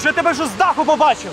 спати я тебе вже з даху побачив.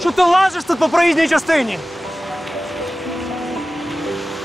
Що ти лазиш тут по проїзній частині?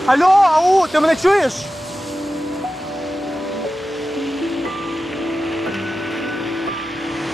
Алло, ау, ти мене чуєш?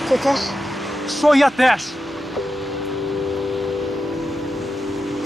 Ти теж Що я теж?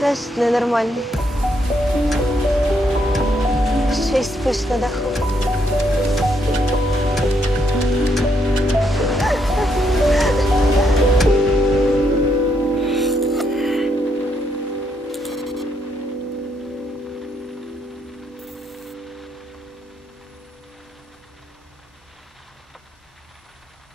теж ненормальний. Ще й спиш на даху.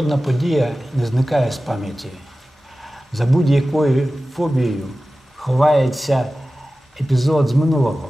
Жодна подія не зникає з пам'яті. За будь-якою фобією ховається епізод з минулого.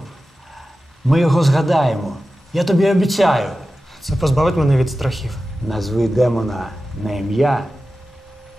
Ми його згадаємо. Я тобі обіцяю. Це позбавить мене від страхів. Назви демона на ім'я,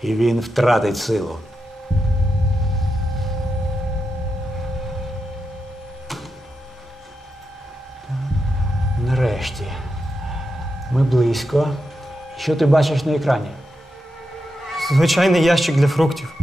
і він втратить силу. Нарешті. Ми близько. Що ти бачиш на екрані? Звичайний ящик для фруктів.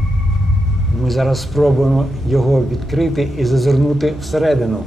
Ми зараз спробуємо його відкрити і зазирнути всередину.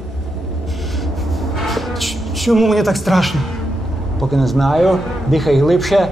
Ч- чому мені так страшно? Поки не знаю, дихай глибше,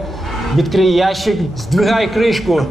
відкрий ящик, здвигай кришку.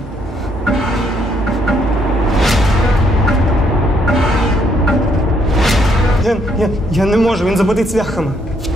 Я, я, я не можу, він забитий цвяхами.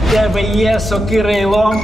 В тебе є сокира і лом.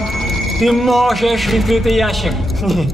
Ти можеш відкрити ящик. Ні.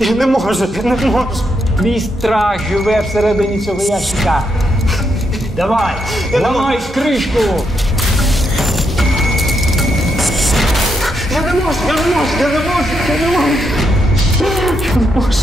Я не можу, я не можу. Твій страх живе всередині цього ящика. Давай, ламай кришку. Я не можу, я не можу, я не можу, я не можу. Я не можу.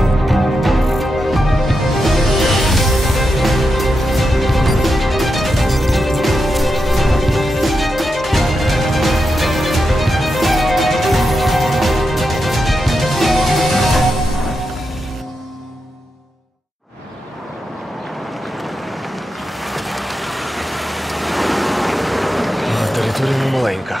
Територія маленька.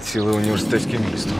Ціле університетське місто.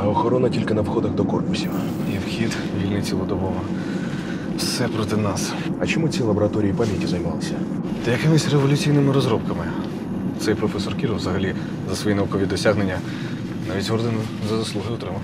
А охорона тільки на входах до корпусів. І вхід вільний цілодобово. Все проти нас. А чому ці лабораторії пам'яті займалися? Та якимись революційними розробками. Цей професор Кіров взагалі за свої наукові досягнення навіть орден за заслуги отримав.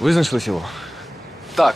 Визначили тіло? Так,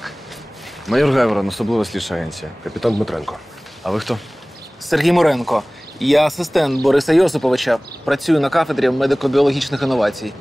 Майор Гайворон, особлива слідча агенція. Капітан Дмитренко. А ви хто? Сергій Моренко. Я асистент Бориса Йосиповича. Працюю на кафедрі медико-біологічних інновацій.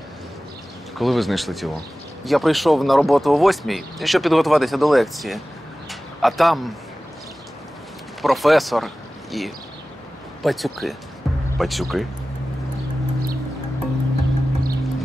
Коли ви знайшли тіло? Я прийшов на роботу о восьмій, щоб підготуватися до лекції. А там професор і пацюки. Пацюки.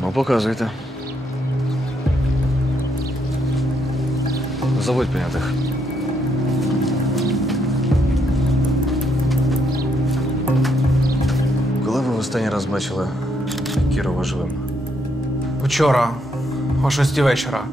Ну, показуйте. Заводь понятих. Коли ви в останній раз бачили Кірова живим? Вчора, о шостій вечора,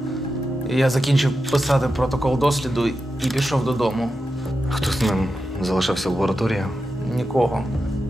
я закінчив писати протокол досліду і пішов додому. Хто з ним залишався в лабораторії? Нікого.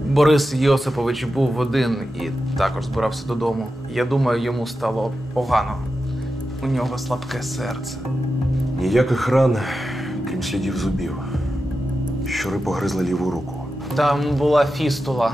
Борис Йосипович був один і також збирався додому. Я думаю, йому стало погано. У нього слабке серце. Ніяких ран, крім слідів зубів. Щури погризли ліву руку. Там була фістула.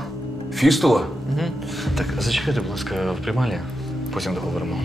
Фістула? Так, зачекайте, будь ласка, в приймалі. Потім договоримо.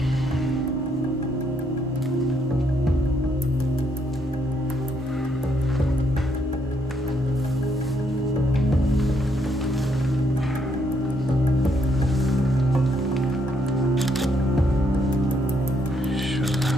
Що?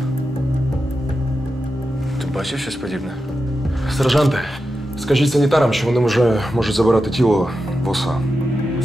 бачив щось подібне. Сержанте, Скажіть санітарам, що вони вже можуть забирати тіло в ОСА.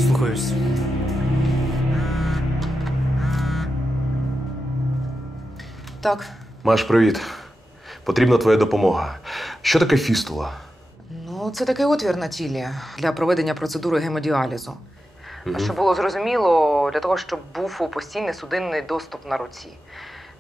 Слухаюсь. Так, Маш, привіт. Потрібна твоя допомога. Що таке фістула? ну це такий отвір на тілі для проведення процедури гемодіалізу. А щоб було зрозуміло, для того, щоб був постійний судинний доступ на руці.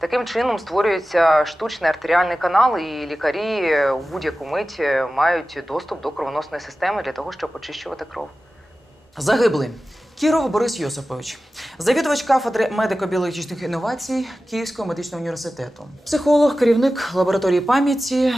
Таким чином створюється штучний артеріальний канал, і лікарі у будь-яку мить мають доступ до кровоносної системи для того, щоб очищувати кров. Загиблий. Кіров Борис Йосипович, завідувач кафедри медико-біологічних інновацій Київського медичного університету. Психолог, керівник лабораторії пам'яті,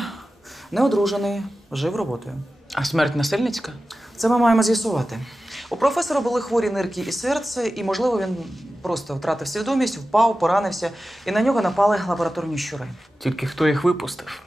неодружений, жив роботою. А смерть насильницька? Це ми маємо з'ясувати. У професора були хворі нирки і серце, і, можливо, він просто втратив свідомість, впав, поранився, і на нього напали лабораторні щури. Тільки хто їх випустив?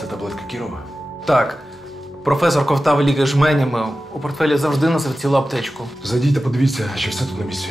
Це таблетка Кірова? Так. Професор ковтав ліки жменями. У портфелі завжди носив цілу аптечку. Зайдіть та подивіться, чи все тут на місці.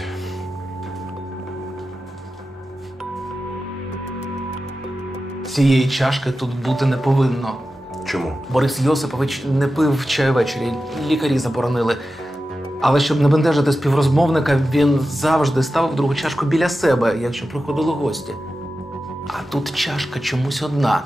Цієї чашки тут бути не повинно. Чому? Борис Йосипович не пив чай ввечері, лікарі заборонили. Але щоб не бентежити співрозмовника, він завжди ставив другу чашку біля себе, якщо приходили гості. А тут чашка чомусь одна.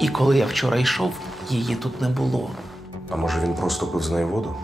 І коли я вчора йшов, її тут не було. А може він просто пив з неї воду?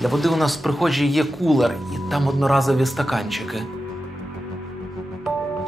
Для води у нас в прихожій є кулер, і там одноразові стаканчики.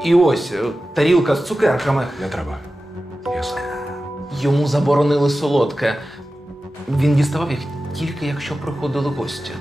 І ось е, тарілка з цукерками. Не треба. Я сам. Йому заборонили солодке. Він діставав їх тільки якщо приходили гості.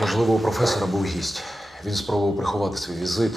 Можливо, у професора був гість. Він спробував приховати свій візит,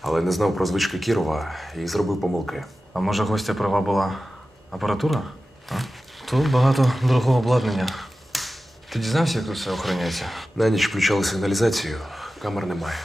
але не знав про звички Кірова і зробив помилки. А може гостя права була апаратура? Тут багато дорогого обладнання. Ти дізнався, як тут все охороняється? На ніч включали сигналізацію, камер немає.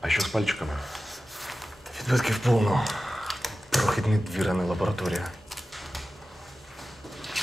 А що з пальчиками? Відбитків повно. Прохідний двір, а не лабораторія.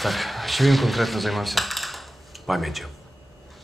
Так, що він конкретно займався? Пам'яттю.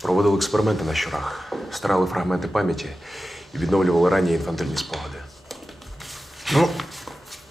Проводили експерименти на щурах, старали фрагменти пам'яті і відновлювали ранні інфантильні спогади. Ну,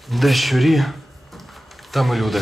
де щурі, там і люди.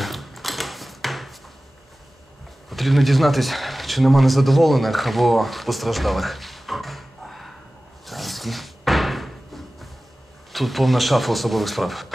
Потрібно дізнатись, чи нема незадоволених або постраждалих. Тут повна шафа особових справ.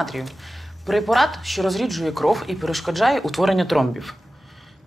Натрію препарат, що розріджує кров і перешкоджає утворення тромбів.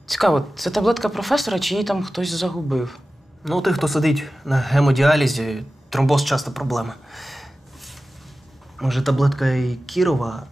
Цікаво, це таблетка професора, чи її там хтось загубив? Ну, тих, хто сидить на гемодіалізі, тромбоз часто проблема. Може, таблетка і Кірова.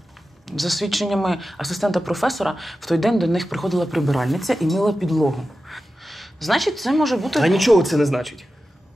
За свідченнями асистента професора, в той день до них приходила прибиральниця і мила підлогу. Значить, це може бути. А нічого це не значить.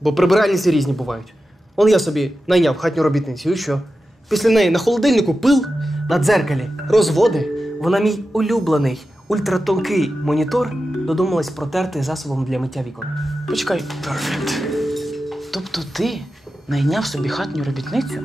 Бо прибиральниці різні бувають. Он я собі найняв хатню робітницю, і що? Після неї на холодильнику пил, на дзеркалі розводи. Вона мій улюблений ультратонкий монітор додумалась протерти засобом для миття вікон. Почекай. Тобто ти найняв собі хатню робітницю?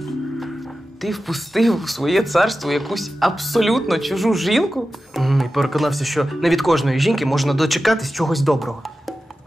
Ти впустив у своє царство якусь абсолютно чужу жінку? І переконався, що не від кожної жінки можна дочекатись чогось доброго.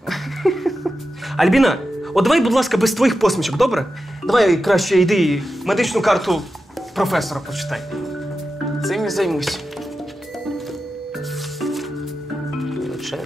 Альбіна, от давай, будь ласка, без твоїх посмішок, добре? Давай краще йди медичну карту професора почитай. Цим і займусь. Величезно.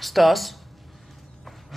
Стас.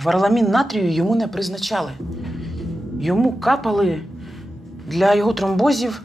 Варламін натрію йому не призначали. Йому капали для його тромбозів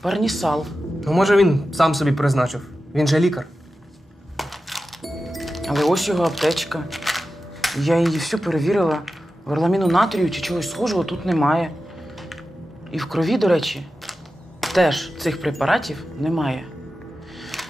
парнісал. Ну, може, він сам собі призначив. Він же лікар. Але ось його аптечка. Я її всю перевірила. Варламіну натрію чи чогось схожого тут немає. І в крові, до речі, теж цих препаратів немає.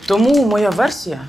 Тому моя версія,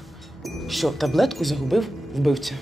що таблетку загубив вбивця.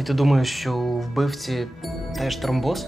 І ти думаєш, що у вбивці теж тромбоз?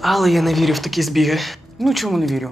Але я не вірю в такі збіги. Ну, чому не вірю?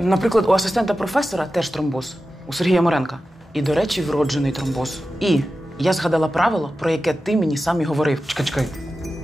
Наприклад, у асистента професора теж тромбоз, у Сергія Моренка. І, до речі, вроджений тромбоз. І я згадала правило, про яке ти мені сам і говорив. Чекай, чекай.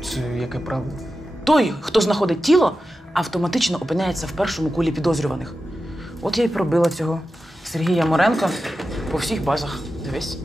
Це яке правило? Той, хто знаходить тіло, автоматично опиняється в першому кулі підозрюваних. От я й пробила цього Сергія Моренка по всіх базах. Дивись.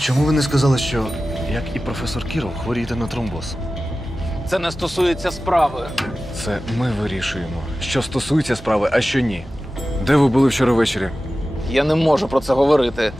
Чому ви не сказали, що, як і професор Кіров, хворієте на тромбоз? Це не стосується справи. Це ми вирішуємо, що стосується справи, а що ні. Де ви були вчора ввечері? Я не можу про це говорити.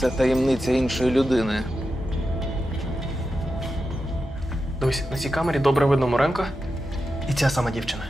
Це таємниця іншої людини. Дивись, на цій камері добре видно Моренко і ця сама дівчина.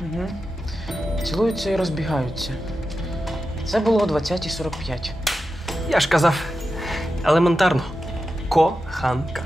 Угу. Цілуються і розбігаються. Це було о 20.45. Я ж казав, елементарно. Коханка.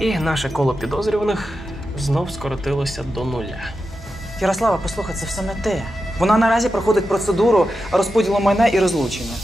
І наше коло підозрюваних знов скоротилося до нуля. Ярослава, послухай, це все не те. Вона наразі проходить процедуру розподілу майна і розлучення.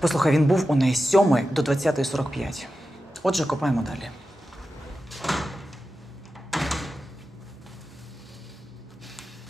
Послухай, він був у неї з 7 до 20.45. Отже, копаємо далі.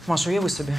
Маш, уяви собі.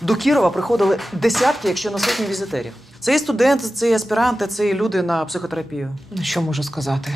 До Кірова приходили десятки, якщо не сотні візитерів. Це і студенти, це і аспіранти, це і люди на психотерапію. Ну, що можу сказати?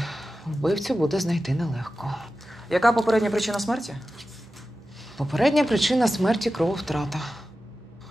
Вбивцю буде знайти нелегко. Яка попередня причина смерті? Попередня причина смерті крововтрата.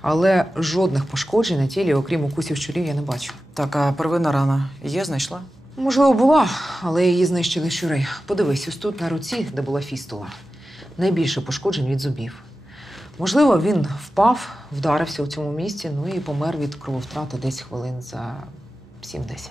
Але жодних пошкоджень на тілі, окрім укусів щурів, я не бачу. Так, а первинна рана є, знайшла? Можливо, була, але її знищили щури. Подивись, ось тут на руці, де була фістула, найбільше пошкоджень від зубів. Можливо, він впав, вдарився у цьому місці, ну і помер від крововтрати десь хвилин за 7-10.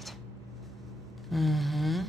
Угу.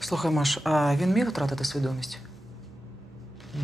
Слухай, Маш, а він міг втратити свідомість?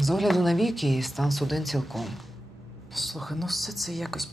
З огляду на віки і стан судин цілком. Слухай, ну все це якось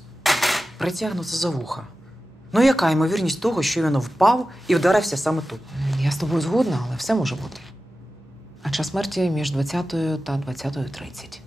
притягнуто за вуха. Ну, яка ймовірність того, що він впав і вдарився саме тут? Я з тобою згодна, але все може бути. А час смерті між 20 та 20.30.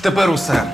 Тепер усе.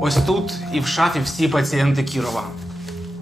Ось тут і в шафі всі пацієнти Кірова.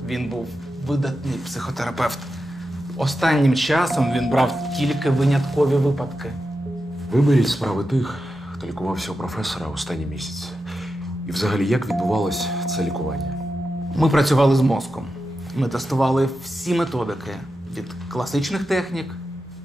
Він був видатний психотерапевт. Останнім часом він брав тільки виняткові випадки. Виберіть справи тих, хто лікувався у професора останній місяць. І взагалі, як відбувалось це лікування? Ми працювали з мозком. Ми тестували всі методики від класичних технік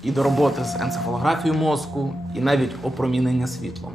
і до роботи з енцефалографією мозку, і навіть опромінення світлом.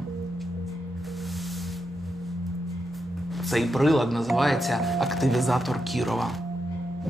Цей прилад називається активізатор Кірова.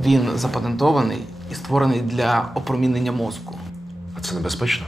Він запатентований і створений для опромінення мозку. А це небезпечно?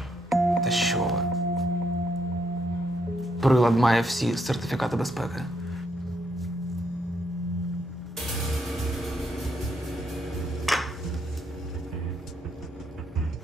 Та що ви? Прилад має всі сертифікати безпеки.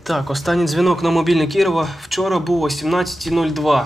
Так, останній дзвінок на мобільний Кірова вчора був о 17.02.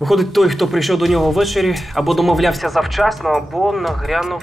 Виходить, той, хто прийшов до нього ввечері, або домовлявся завчасно, або нагрянув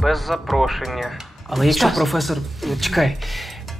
без запрошення. Але якщо Стас. професор. Чекай,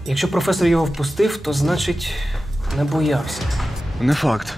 якщо професор його впустив, то значить не боявся. Не факт.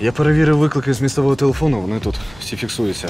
Я перевірив виклики з місцевого телефону, вони тут всі фіксуються.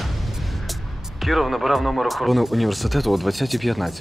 Кіров набирав номер охорони університету о 20.15.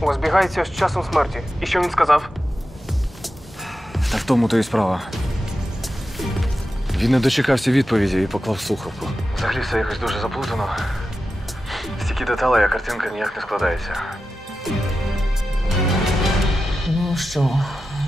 О, збігається з часом смерті. І що він сказав? Та в тому то і справа. Він не дочекався відповіді і поклав слухавку. Взагалі все якось дуже заплутано. Стільки деталей, а картинка ніяк не складається. Ну що,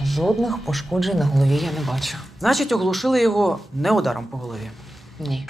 жодних пошкоджень на голові я не бачу. Значить, оглушили його не ударом по голові. Ні.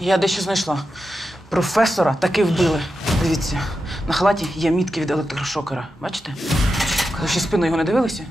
Я дещо знайшла. Професора таки вбили. Дивіться, на халаті є мітки від електрошокера. Бачите? Ви ще спину його не дивилися?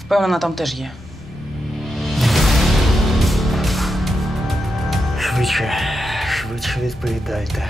Впевнена, там теж є. Швидше, швидше відповідайте.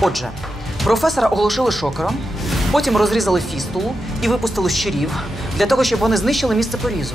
Отже, професора оголошили шокером, Потім розрізали фістулу і випустили щирів для того, щоб вони знищили місце порізу.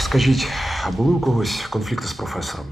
Скажіть, а були у когось конфлікти з професором?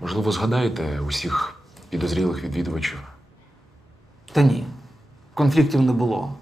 Можливо, згадаєте усіх підозрілих відвідувачів? Та ні, конфліктів не було.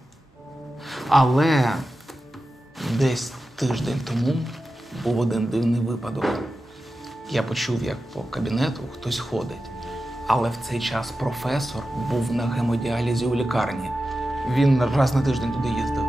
Але десь тиждень тому був один дивний випадок. Я почув, як по кабінету хтось ходить. Але в цей час професор був на гемодіалізі у лікарні. Він раз на тиждень туди їздив.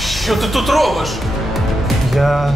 Що ти тут робиш? Я.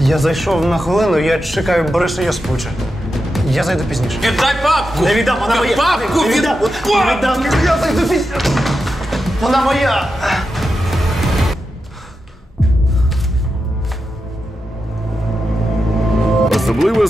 Я зайшов на хвилину, я чекаю Бориса Яспуча. Я зайду пізніше. Віддай папку! Не віддам, вона моя! Папку Не віддам! Не віддам! Я зайду пізніше! Вона моя!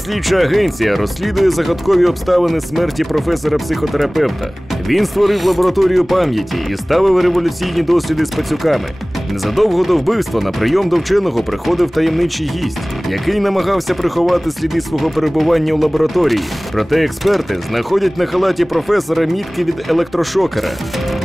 Слідча агенція розслідує загадкові обставини смерті професора-психотерапевта. Він створив лабораторію пам'яті і ставив революційні досліди з пацюками. Незадовго до вбивства на прийом до вченого приходив таємничий гість, який намагався приховати сліди свого перебування у лабораторії. Проте експерти знаходять на халаті професора мітки від електрошокера.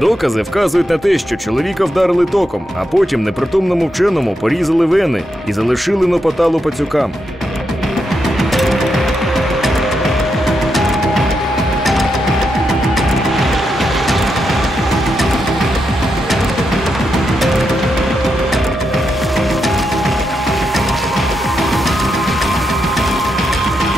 Докази вказують на те, що чоловіка вдарили током, а потім непритомному вченому порізали вени і залишили на поталу пацюкам.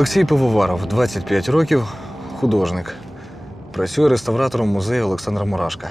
Олексій Пивоваров, 25 років, художник. Працює реставратором музею Олександра Мурашка.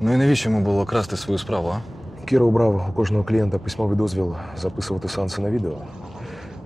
Ну і навіщо йому було красти свою справу, а? Кіра обрав у кожного клієнта письмовий дозвіл записувати сеанси на відео.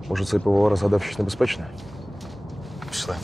Може, цей пивовар згадав щось небезпечне? Пішли.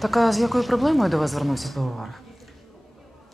Так а з якою проблемою до вас звернувся пивовар?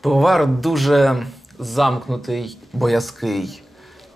Пивовар дуже замкнутий, боязкий.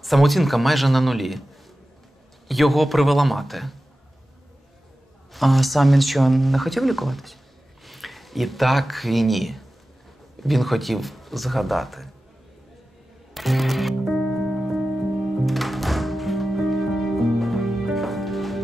Самооцінка майже на нулі. Його привела мати. А сам він що, не хотів лікуватись? І так, і ні. Він хотів згадати.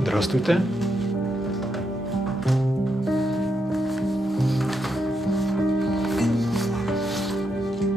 Здравствуйте.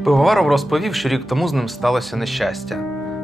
Пивоваров розповів, що рік тому з ним сталося нещастя.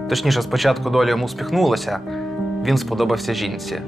Точніше, спочатку доля йому усміхнулася, він сподобався жінці.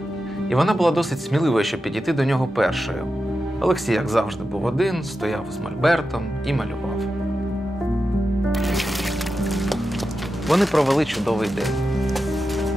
І вона була досить сміливою, щоб підійти до нього першою. Олексій, як завжди, був один, стояв з мольбертом і малював. Вони провели чудовий день.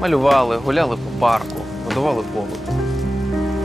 Малювали, гуляли по парку, годували голуб.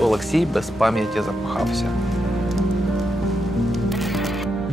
Олексій без пам'яті закохався.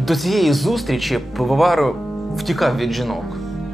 До цієї зустрічі пивовар втікав від жінок.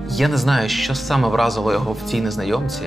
Я не знаю, що саме вразило його в цій незнайомці,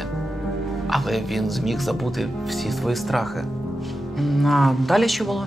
але він зміг забути всі свої страхи. А далі що було?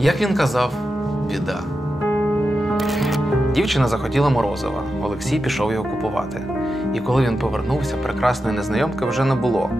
Як він казав, біда. Дівчина захотіла морозива. Олексій пішов його купувати. І коли він повернувся, прекрасної незнайомки вже не було.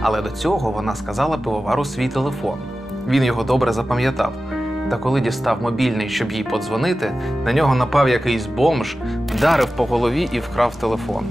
Але до цього вона сказала пивовару свій телефон. Він його добре запам'ятав. Та коли дістав мобільний, щоб їй подзвонити, на нього напав якийсь бомж, вдарив по голові і вкрав телефон.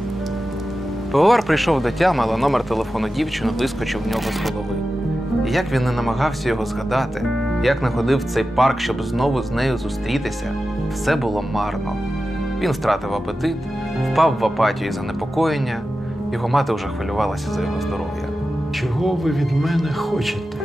Пивовар прийшов до тями, але номер телефону дівчини вискочив в нього з голови. І як він не намагався його згадати, як не ходив в цей парк, щоб знову з нею зустрітися, все було марно. Він втратив апетит, впав в апатію і занепокоєння. Його мати вже хвилювалася за його здоров'я. Чого ви від мене хочете?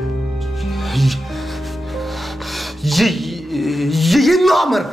Її, її номер!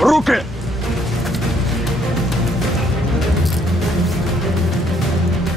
Руки!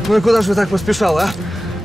Ну і куди ж ви так поспішали, а?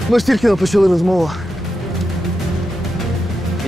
Ми ж тільки почали розмову.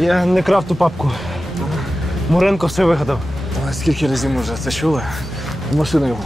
Я не крав ту папку. Муренко все вигадав. Ой, Скільки разів ми вже це чули? В машину його.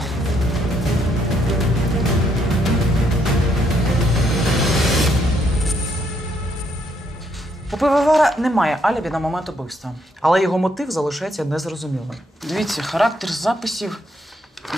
У пивовара немає алібі на момент убивства, але його мотив залишається незрозумілим. Дивіться, характер записів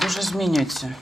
дуже змінюється.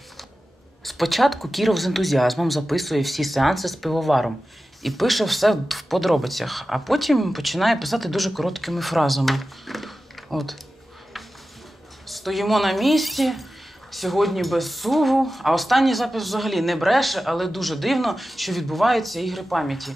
Спочатку Кіров з ентузіазмом записує всі сеанси з пивоваром і пише все в подробицях, а потім починає писати дуже короткими фразами. От. Стоїмо на місці, сьогодні без суву, а останній запис взагалі не бреше, але дуже дивно, що відбуваються ігри пам'яті.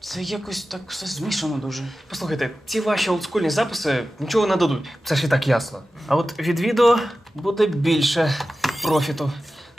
Це якось так все змішано дуже. Послухайте, ці ваші олдскульні записи нічого не дадуть. Це ж і так ясно. А от від відео буде більше профіту.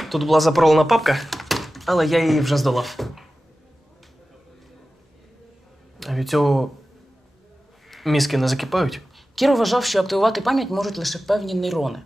Тут була запаролена папка, але я її вже здолав. А від цього мізки не закипають? Кіро вважав, що активувати пам'ять можуть лише певні нейрони.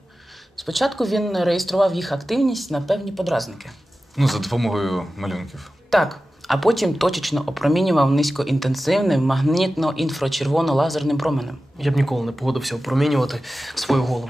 Спочатку він реєстрував їх активність на певні подразники. Ну, за допомогою малюнків. Так, а потім точечно опромінював низькоінтенсивним магнітно-інфрачервоно-лазерним променем. Я б ніколи не погодився опромінювати свою голову.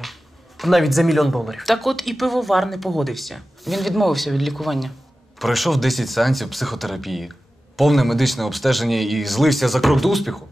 Навіть за мільйон доларів. Так от і пивовар не погодився. Він відмовився від лікування. Пройшов 10 сеансів психотерапії, повне медичне обстеження і злився за крок до успіху.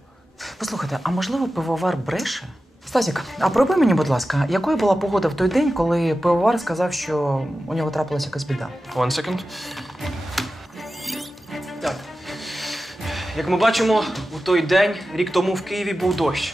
Послухайте, а можливо, пивовар бреше? Стасік, а пробуй мені, будь ласка, якою була погода в той день, коли пивовар сказав, що у нього трапилася якась біда? One second. Так. Як ми бачимо, у той день, рік тому в Києві був дощ.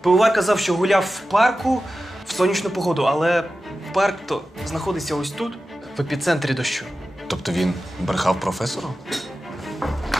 Пивовар казав, що гуляв в парку в сонячну погоду, але парк то знаходиться ось тут, в епіцентрі дощу. Тобто він брехав професору?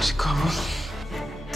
Цікаво.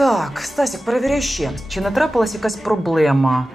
Так, Стасік, перевіряй ще. Чи не трапилась якась проблема?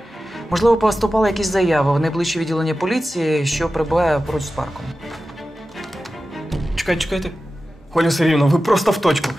Можливо, поступали якісь заяви в найближче відділення поліції, що прибуває поруч з парком. Чекайте, чекайте. Оля Сергіївна, ви просто в точку.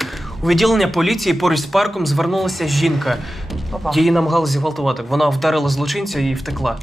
У відділення поліції поруч з парком звернулася жінка. Опа. Її намагалися зґвалтувати. Вона вдарила злочинця і втекла.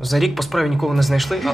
За рік по справі нікого не знайшли. А...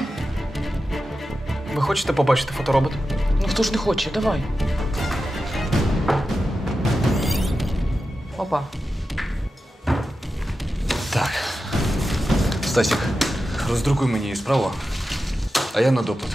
Ви хочете побачити фоторобот? Ну хто ж не хоче, давай. Опа. Так. Стасік, роздрукуй мені справу, а я на допит.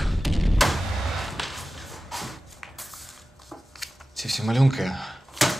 Ці всі малюнки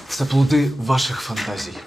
це плоди ваших фантазій.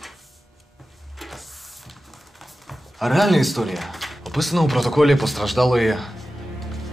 А реальна історія описана у протоколі постраждалої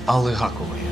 Алли Гакової.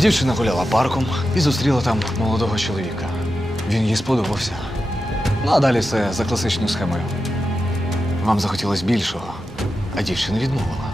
Дівчина гуляла парком і зустріла там молодого чоловіка. Він їй сподобався. Ну а далі все за класичною схемою. Вам захотілося більшого, а дівчина відмовила.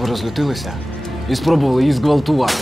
Ви розлютилися і спробували її зґвалтувати.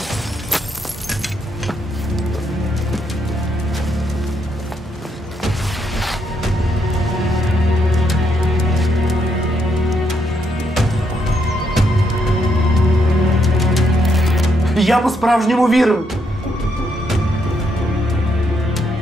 Я по-справжньому вірив.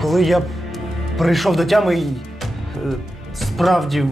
Коли я прийшов до тями, і, е, справді в-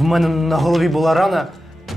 в мене на голові була рана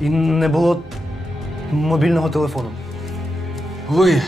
і не було мобільного телефону. Ви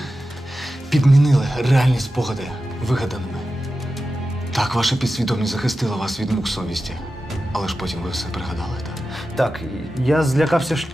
підмінили реальні спогади вигаданими. Так, ваша підсвідомість захистила вас від мук совісті. Але ж потім ви все пригадали, так? Так, я злякався, щ-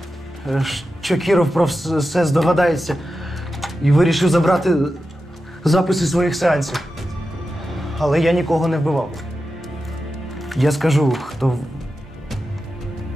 е, що Кіров про вс- все здогадається і вирішив забрати записи своїх сеансів. Але я нікого не вбивав. Я скажу, хто в-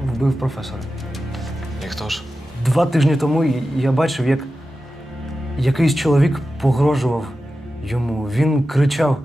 вбив професора. І хто ж? Два тижні тому я бачив, як якийсь чоловік погрожував йому. Він кричав: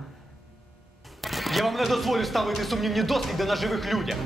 Я вам не дозволю ставити сумнівні досліди на живих людях.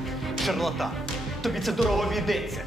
Шарлатан, тобі це дорого обійдеться.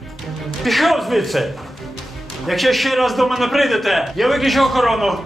Пішов звідси! Якщо ще раз до мене прийдете, я виключу охорону.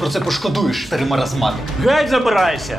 Про це пошкодуєш, старий маразматик. Геть забирайся!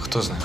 Хто з них?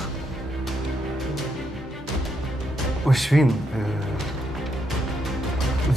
ось він. е,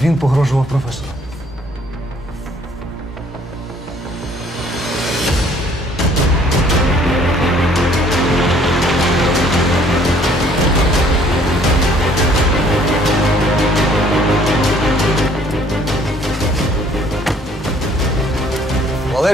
Він погрожував професору.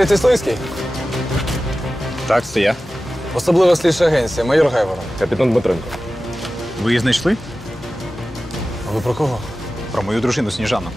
Тислинський? Так, це я. Особлива слідча агенція, майор Гайворон. Капітан Дмитренко. Ви її знайшли? А Ви про кого? Про мою дружину Сніжану.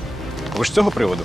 Ви ж з цього приводу?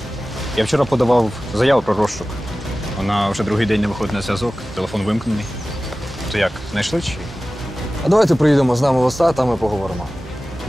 Я вчора подавав заяву про розшук. Вона вже другий день не виходить на зв'язок, телефон вимкнений. То як, знайшли чи? А давайте приїдемо з нами в оса, там і поговоримо.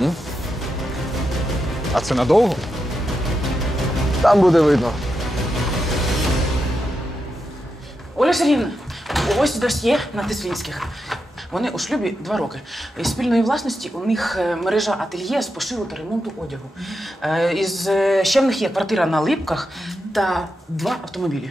М? А це надовго? Там буде видно. Оля Сергіївна, ось досьє на Тислінських. Вони у шлюбі два роки. Із спільної власності у них е, мережа ательє з пошиву та ремонту одягу. Е, Із е, ще в них є квартира на Липках та два автомобілі.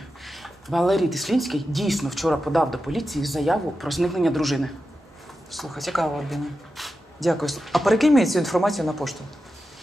Валерій Тислінський дійсно вчора подав до поліції заяву про зникнення дружини. Слухай, цікаво, Альбіна. Дякую. А перекинь мені цю інформацію на пошту.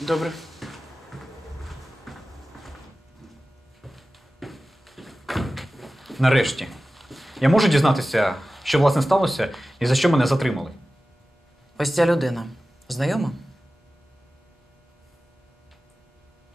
Добре. Нарешті. Я можу дізнатися, що власне сталося і за що мене затримали. Ось ця людина. Знайома?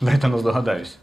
Дайте не здогадаюсь.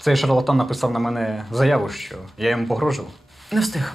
Цей шарлатан написав на мене заяву, що я йому погрожував. Не встиг.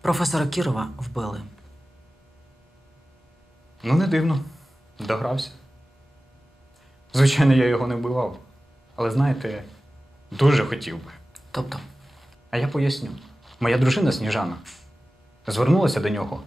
Професора Кірова вбили. Ну, не дивно. Догрався. Звичайно, я його не вбивав. Але знаєте, дуже хотів би. Тобто? А я поясню. Моя дружина Сніжана звернулася до нього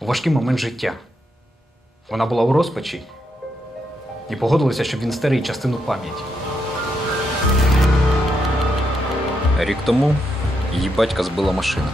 у важкий момент життя. Вона була у розпачі і погодилася, щоб він старий частину пам'яті. Рік тому її батька збила машина.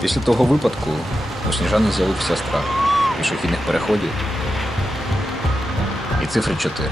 Після того випадку у Сніжани з'явився страх пішохідних переходів і цифри 4.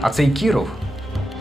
А цей Кіров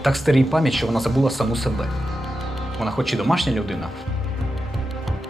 так старий пам'ять, що вона забула саму себе. Вона хоч і домашня людина,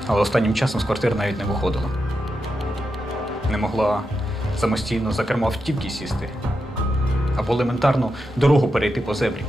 але останнім часом з квартири навіть не виходила. Не могла самостійно за кермо автівки сісти або елементарно дорогу перейти по зебрі.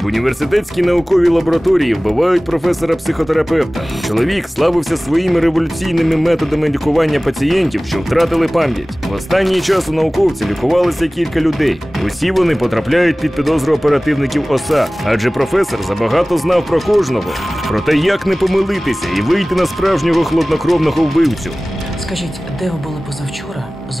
В університетській науковій лабораторії вбивають професора-психотерапевта. Чоловік славився своїми революційними методами лікування пацієнтів, що втратили пам'ять. В останній час у науковців лікувалося кілька людей. Усі вони потрапляють під підозру оперативників ОСА, адже професор забагато знав про кожного. Проте як не помилитися і вийти на справжнього хладнокровного вбивцю. Скажіть, де ви були позавчора з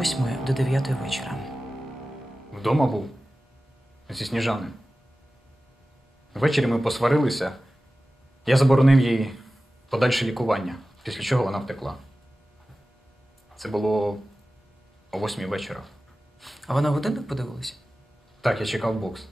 8 до 9 вечора? Вдома був зі Сніжаною. Ввечері ми посварилися. Я заборонив їй подальше лікування, після чого вона втекла. Це було о восьмій вечора. А вона годинник подивилася? Так, я чекав бокс.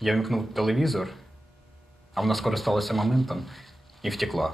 Я вімкнув телевізор, а вона скористалася моментом і втекла,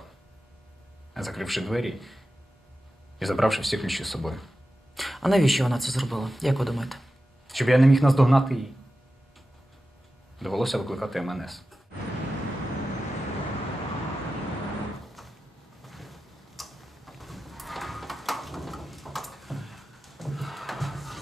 закривши двері і забравши всі ключі з собою. А навіщо вона це зробила? Як ви думаєте? Щоб я не міг наздогнати її. Довелося викликати МНС.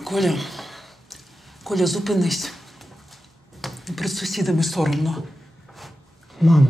Коля, Коля, зупинись. Перед сусідами соромно. Мам.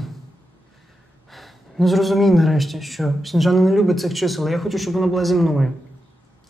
Ну зрозумій нарешті, що Сніжана не любить цих чисел, а я хочу, щоб вона була зі мною.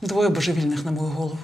Двоє божевільних на мою голову.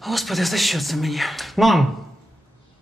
Господи, за що це мені? Мам!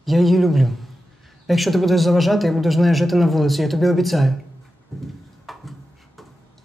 Я її люблю. А якщо ти будеш заважати, я буду з нею жити на вулиці, я тобі обіцяю.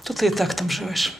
То ти і так там живеш.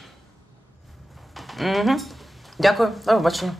Угу. Дякую, до побачення.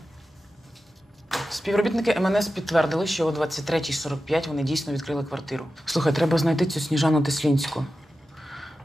Співробітники МНС підтвердили, що о 23.45 вони дійсно відкрили квартиру. Слухай, треба знайти цю Сніжану Теслінську.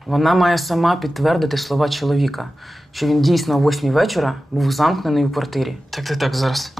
Вона має сама підтвердити слова чоловіка, що він дійсно о 8 вечора був замкнений у квартирі. Так, так, так, зараз.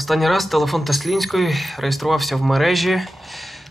Останній раз телефон Теслінської реєструвався в мережі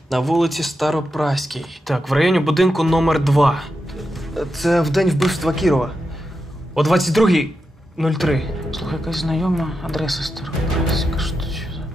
на вулиці Старопраській. Так, в районі будинку номер 2 Це в день вбивства Кірова. О 22.03. Слухай, якась знайома адреса Старопраська. Що це за?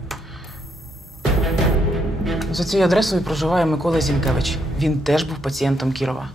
За цією адресою проживає Микола Зінкевич. Він теж був пацієнтом Кірова.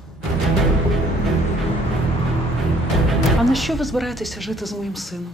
А на що ви збираєтеся жити з моїм сином?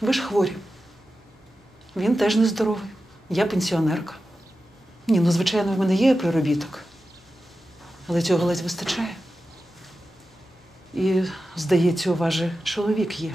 Ви ж хворі. Він теж нездоровий. Я пенсіонерка. Ні, ну, звичайно, в мене є приробіток. Але цього ледь вистачає. І, здається, у вас же чоловік є.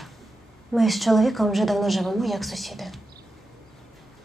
Ми з чоловіком вже давно живемо як сусіди.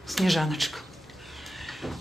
Сніжаночка.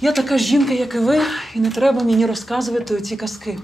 Я така жінка, як і ви, і не треба мені розказувати оці казки.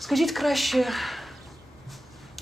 Скажіть краще,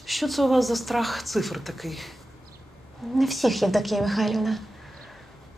що це у вас за страх цифр такий? Не всіх Євдокія Михайлівна,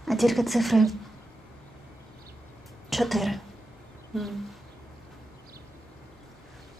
а тільки цифри чотири.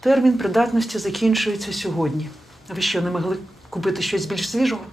Термін придатності закінчується сьогодні. А ви що, не могли купити щось більш свіжого?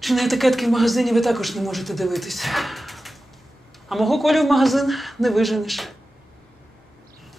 Чи на етикетки в магазині ви також не можете дивитись? А мого колю в магазин не виженеш.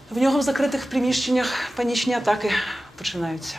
В нього в закритих приміщеннях панічні атаки починаються.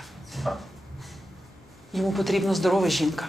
Йому потрібна здорова жінка.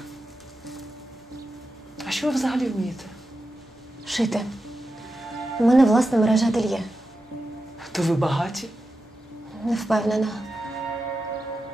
А що ви взагалі вмієте? Шити. У мене власна мережа ательє. То ви багаті? Не впевнена.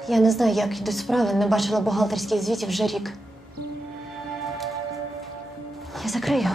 Я не знаю, як йдуть справи, не бачила бухгалтерських звітів вже рік. Я закрию.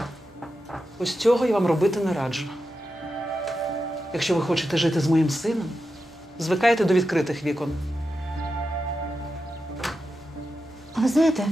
Ось цього я вам робити не раджу. Якщо ви хочете жити з моїм сином, звикайте до відкритих вікон. А ви знаєте,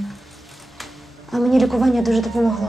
а мені лікування дуже допомогло.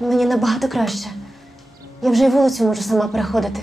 Мені набагато краще. Я вже й вулицю можу сама переходити.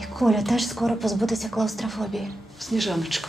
І Коля теж скоро позбудеться клаустрофобії. Сніжаночка.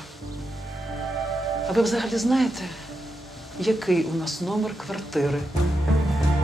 А ви взагалі знаєте, який у нас номер квартири?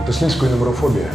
У Теслінської нумерофобія.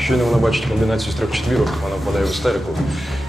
Щойно вона бачить комбінацію з трьох четвірок, вона впадає в істерику,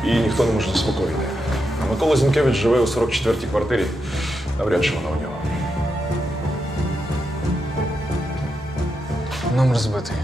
і ніхто не може заспокоїти. А Микола Зінкевич живе у 44-й квартирі. Навряд чи вона у нього. Номер збитий.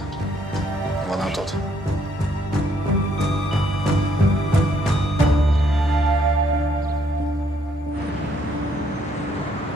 Вона тут.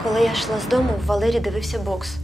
Коли я йшла з дому, Валерій дивився бокс.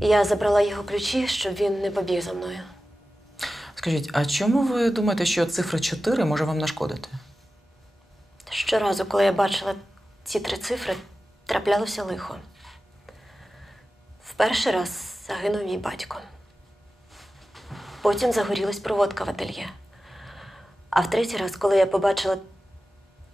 Я забрала його ключі, щоб він не побіг за мною. Скажіть, а чому ви думаєте, що цифра 4 може вам нашкодити? Щоразу, коли я бачила ці три цифри, траплялося лихо. В перший раз загинув мій батько. Потім загорілась проводка в ательє. А в третій раз, коли я побачила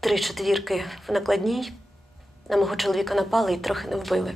три четвірки в накладній, на мого чоловіка напали і трохи не вбили.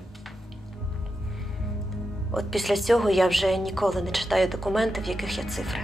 От після цього я вже ніколи не читаю документи, в яких є цифри.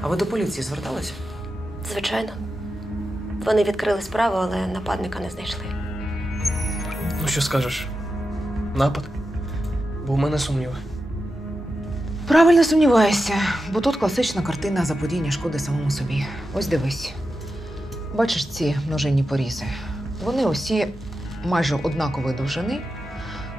А ви до поліції зверталися? Звичайно. Вони відкрили справу, але нападника не знайшли. Ну що скажеш? Напад? Бо у мене сумніви. Правильно сумніваюся, бо тут класична картина заподіяння шкоди самому собі. Ось дивись. Бачиш ці множинні порізи? Вони усі майже однакової довжини,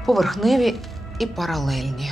поверхневі і паралельні.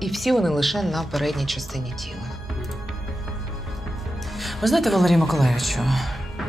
І всі вони лише на передній частині тіла. Ви знаєте, Валерій Миколаївичу,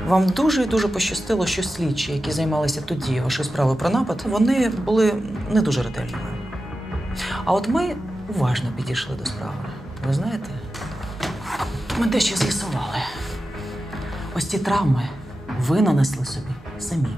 вам дуже і дуже пощастило, що слідчі, які займалися тоді вашою справою про напад, вони були не дуже ретельними. А от ми уважно підійшли до справи. Ви знаєте, ми дещо з'ясували. Ось ці травми ви нанесли собі самі.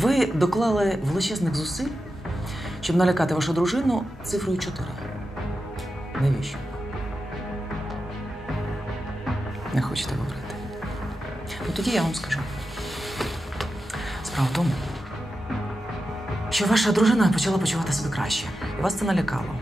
Ви доклали величезних зусиль, щоб налякати вашу дружину цифрою 4. Навіщо? Не хочете говорити? Ну тоді я вам скажу. Справа в тому, що ваша дружина почала почувати себе краще, і вас це налякало.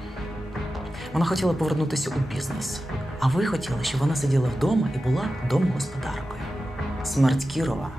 Вона хотіла повернутися у бізнес, а ви хотіли, щоб вона сиділа вдома і була домогосподаркою. Смерть Кірова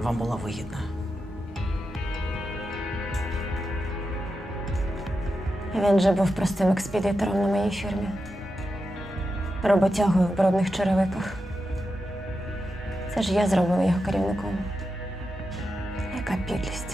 вам була вигідна. Він же був простим експедитором на моїй фірмі. Роботягою в брудних черевиках. Це ж я зробила його керівником. Яка підлість.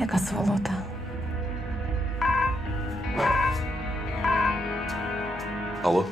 Яка сволота. Алло?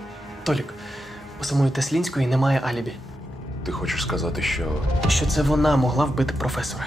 Толік, у самої Теслінської немає алібі. Ти хочеш сказати, що. Що це вона могла вбити професора,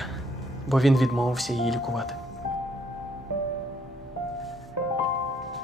бо він відмовився її лікувати.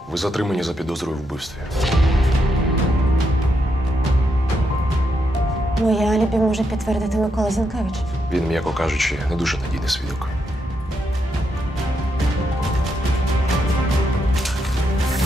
Ви затримані за підозрою в вбивстві. Моє алібі може підтвердити Микола Зінкевич. Він, м'яко кажучи, не дуже надійний свідок.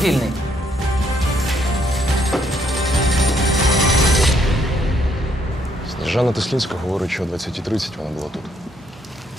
Вільний. Сніжана Теслінська говорить, що о 20.30 вона була тут.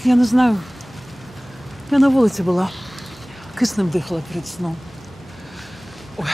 Я не знаю. Я на вулиці була. Киснем дихала перед сном. Ой.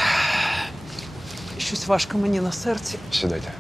Щось важко мені на серці. Сідайте.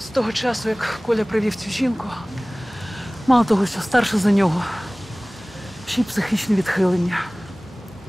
З того часу, як Коля привів цю жінку, мало того, що старша за нього, ще й психічне відхилення.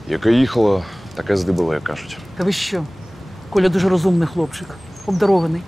Яке їхало, таке здибило, як кажуть. Та ви що? Коля дуже розумний хлопчик, обдарований.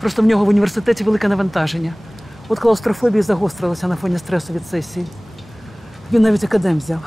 Просто в нього в університеті велике навантаження. От клаустрофобія загострилася на фоні стресу від сесії. Він навіть академ взяв.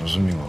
Зрозуміло.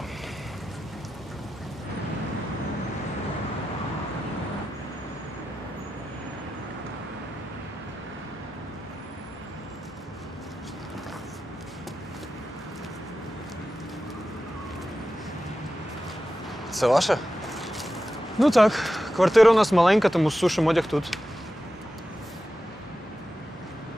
Це ваше? Ну так, квартира у нас маленька, тому сушимо одяг тут.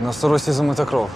На сорочці замита кров.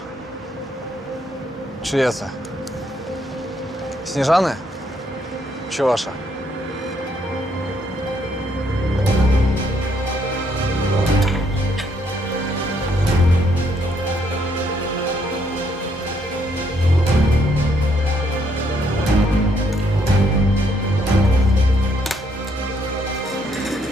Чиє це? Сніжани? Чи ваша?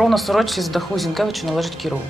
Кров на сорочці з даху Зінкевича належить Кірову.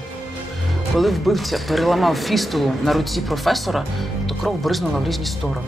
Коли вбивця переламав фістулу на руці професора, то кров бризнула в різні сторони.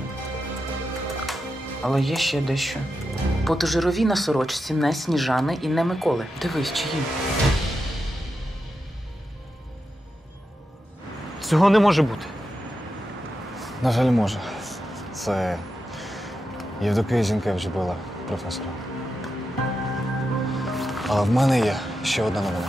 Але є ще дещо. Потожирові на сорочці не Сніжани і не Миколи. Дивись, чиї. Цього не може бути. На жаль, може. Це Євдокия Зінкевич була професора. А в мене є ще одна новина.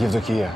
Євдокія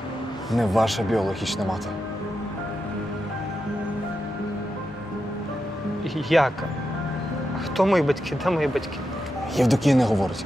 не ваша біологічна мати. Як? Хто мої батьки? Де мої батьки? Євдокія не говорить.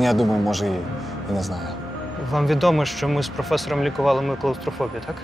Я думаю, може, і, і не знає. Вам відомо, що ми з професором лікували мою клаустрофобію, так?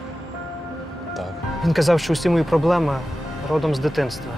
Так. Він казав, що усі мої проблеми родом з дитинства.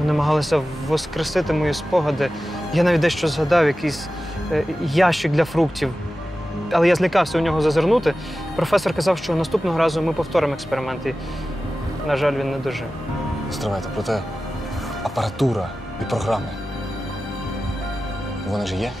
Ми намагалися воскресити мої спогади. Я навіть дещо згадав, якийсь е, ящик для фруктів. Але я злякався у нього зазирнути. Професор казав, що наступного разу ми повторимо експеримент. І, на жаль, він не дожив. Стривайте, проте апаратура і програми. Вони ж є?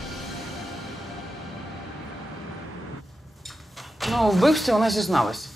Ну, вбивці вона зізналась.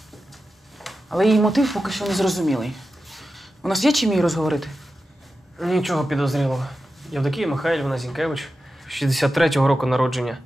Але її мотив поки що не зрозумілий. У нас є чим її розговорити? Нічого підозрілого. Євдокія Михайлівна Зінкевич, 63-го року народження.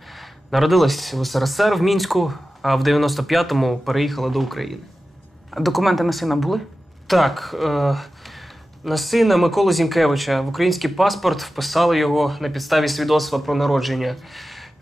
Народилась в СРСР в Мінську, а в 95-му переїхала до України. Документи на сина були? Так, е, на сина Миколи Зінкевича в український паспорт вписали його на підставі свідоцтва про народження,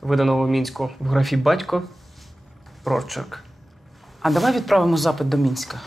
виданого в Мінську в графі батько. Прочерк. А давай відправимо запит до Мінська.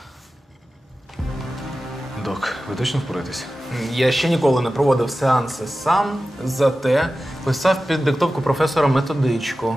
Док, ви точно впораєтесь? Я ще ніколи не проводив сеанси сам, зате писав під диктовку професора методичку.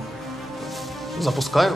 Запускаю.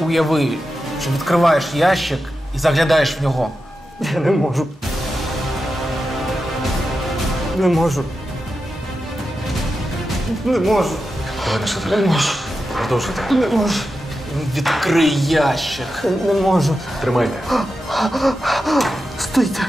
Уяви, що відкриваєш ящик і заглядаєш в нього. Я не можу. Не можу. Не можу. Давай Не можу. Продовжуйте. Не можу. Відкрий ящик. Не можу. Тримайте. Стойте.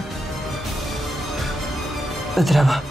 Не треба.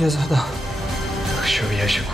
Я згадав. Що в ящику?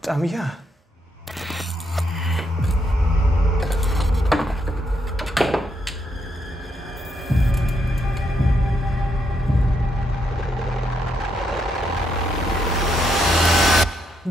Там я.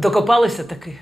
Докопалися таки?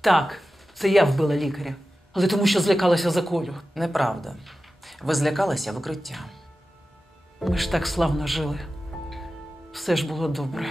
Так, це я вбила лікаря. Але тому, що злякалася за колю. Неправда. Ви злякалися в укриття. Ми ж так славно жили. Все ж було добре.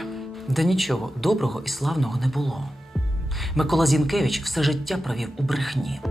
Да нічого доброго і славного не було. Микола Зінкевич все життя провів у брехні.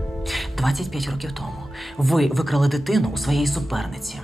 25 років тому ви викрали дитину у своєї суперниці.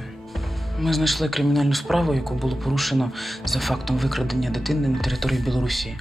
Ми знайшли кримінальну справу, яку було порушено за фактом викрадення дитини на території Білорусі.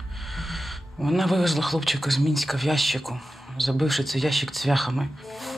Вона вивезла хлопчика з Мінська в ящику, забивши цей ящик цвяхами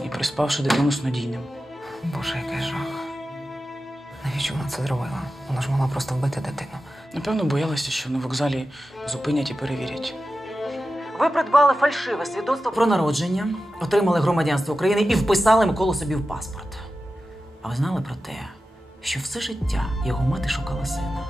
і приспавши дитину снодійним. Боже, який жах. Навіщо вона це зробила? Вона ж могла просто вбити дитину. Напевно, боялася, що на вокзалі зупинять і перевірять. Ви придбали фальшиве свідоцтво про народження, отримали громадянство України і вписали Миколу собі в паспорт. А ви знали про те, що все життя його мати шукала сина,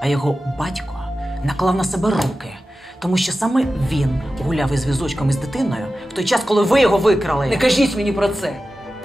а його батько наклав на себе руки, тому що саме він гуляв із візочком із дитиною в той час, коли ви його викрали. Не кажіть мені про це.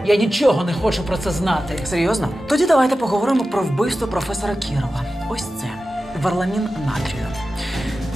Я нічого не хочу про це знати. Серйозно? Тоді давайте поговоримо про вбивство професора Кірова. Ось це варламін натрію.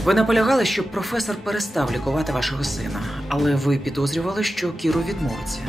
Ви наполягали, щоб професор перестав лікувати вашого сина, але ви підозрювали, що Кіров відмовиться.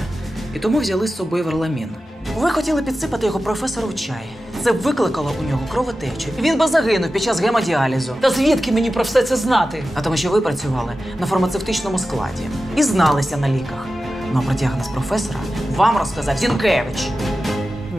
І тому взяли з собою варламін. Ви хотіли підсипати його професору в чай. Це викликало у нього кровотечу. Він би загинув під час гемодіалізу. Та звідки мені про все це знати? А тому, що ви працювали на фармацевтичному складі і зналися на ліках. Ну а про діагноз професора вам розказав Зінкевич.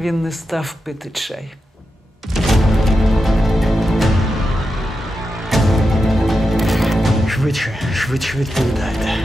Він не став пити чай. Швидше, швидше відповідайте.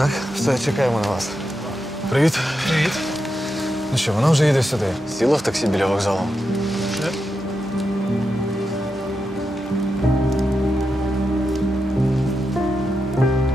Так, все, чекаємо на вас. Привіт. Привіт. Ну що, вона вже їде сюди. Сіла в таксі біля вокзалу. Вже?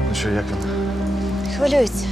Ну що, як він? Хвилюється.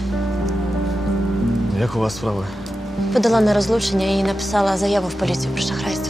Як у вас справи? Подала на розлучення і написала заяву в поліцію про шахрайство.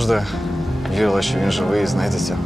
Завжди вірила, що він живий і знайдеться.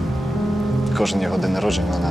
Кожен його день народження вона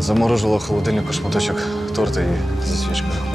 заморожувала в холодильнику шматочок торта і зі свічкою.